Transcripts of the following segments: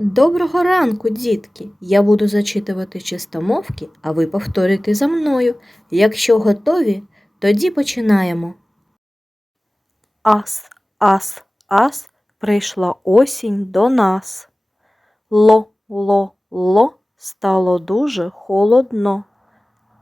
Доброго ранку, дітки! Я буду зачитувати чистомовки, а ви повторюйте за мною. Якщо готові, тоді починаємо. Ас, ас, ас, прийшла осінь до нас. Ло, ло, ло, стало дуже холодно.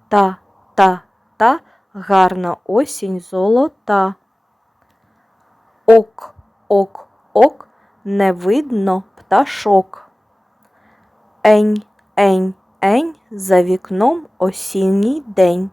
Та, та, та, гарна осінь золота. Ок, ок, ок, не видно пташок. Ень, ень, ень, за вікном осінній день.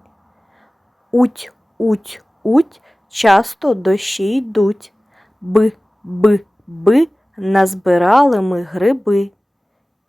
Уть, уть, уть, часто дощі йдуть. Би, би, би, назбирали ми гриби.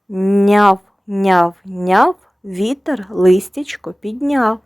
Няв, няв, няв, вітер листячко підняв.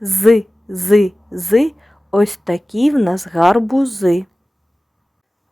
З, з, з, ось такі в нас гарбузи.